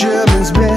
Germans.